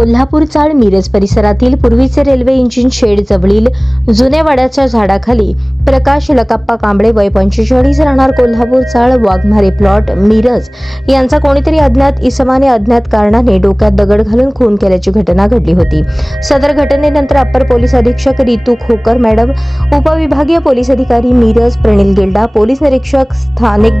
कोल्हापूर चाळ मिरज परिसरातील पूर्वीचे रेल्वे इंजिन शेड जवळील जुन्या वाड्याच्या झाडाखाली प्रकाश लकाप्पा कांबळे वय पंचेचाळीस राहणार कोल्हापूर चाळ वाघमारे प्लॉट मिरज. यांचा कोणीतरी अज्ञात इसमाने अज्ञात कारणाने डोक्यात दगड घालून खून केल्याची घटना घडली होती. सदर घटनेनंतर अप्पर पोलीस अधीक्षक रितू खोकर मॅडम उपविभागीय पोलीस अधिकारी मिरज प्रणिल गिल्डा पोलीस निरीक्षक स्थानिक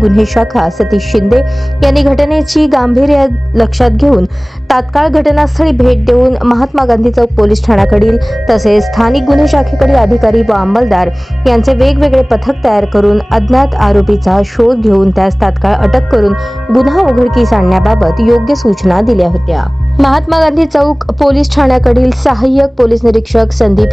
गुन्हे शाखा सतीश शिंदे यांनी घटनेची गांभीर्य लक्षात घेऊन तात्काळ घटनास्थळी भेट देऊन महात्मा गांधी चौक पोलीस ठाण्याकडील तसेच स्थानिक गुन्हे शाखेकडील अधिकारी व अंमलदार यांचे वेगवेगळे पथक तयार करून अज्ञात आरोपीचा शोध घेऊन त्यास तात्काळ अटक करून गुन्हा उघडकीस आणण्याबाबत योग्य सूचना दिल्या होत्या. महात्मा गांधी चौक पोलीस ठाण्याकडील सहाय्यक पोलीस निरीक्षक संदीप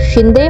शिंदे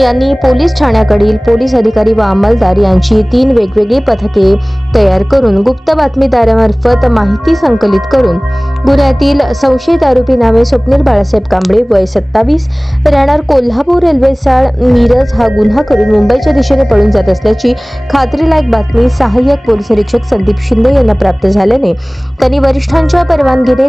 यांनी पोलीस ठाण्याकडील पोलीस अधिकारी व अंमलदार यांची तीन वेगवेगळी पथके तयार करून गुप्त बातमीदारामार्फत माहिती संकलित करून गुन्ह्यातील संशयित आरोपी नावे स्वप्नील बाळासाहेब कांबळे वय सत्तावीस राहणार कोल्हापूर रेल्वे साळ मिरज हा गुन्हा करून मुंबईच्या दिशेने पळून जात असल्याची खात्रीलायक बातमी सहाय्यक पोलीस निरीक्षक संदीप शिंदे यांना प्राप्त झाल्याने त्यांनी वरिष्ठांच्या परवानगीने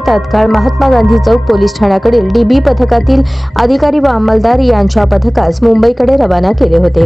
तात्काळ महात्मा गांधी चौक पोलीस ठाण्याकडील डीबी पथकातील अधिकारी व अंमलदार यांच्या पथकास मुंबईकडे रवाना केले होते.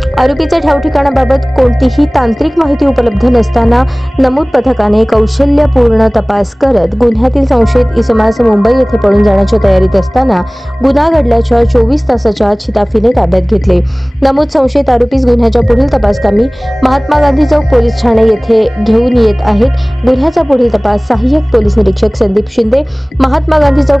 आरोपीच्या ठावठिकाणाबाबत कोणतीही तांत्रिक माहिती उपलब्ध नसताना नमूद पथकाने कौशल्यपूर्ण तपास करत गुन्ह्यातील संशयित इसमास मुंबई येथे पळून जाण्याच्या तयारीत असताना गुन्हा घडल्याच्या चोवीस तासाच्या छिताफीने ताब्यात घेतले. नमूद संशयित आरोपीस गुन्ह्याच्या पुढील तपासकामी महात्मा गांधी चौक पोलीस ठाणे येथे घेऊन येत आहेत. गुन्ह्याचा पुढील तपास सहाय्यक पोलीस निरीक्षक संदीप शिंदे महात्मा गांधी चौक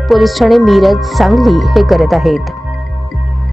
पोलीस ठाणे मिरज सांगली हे करत आहेत.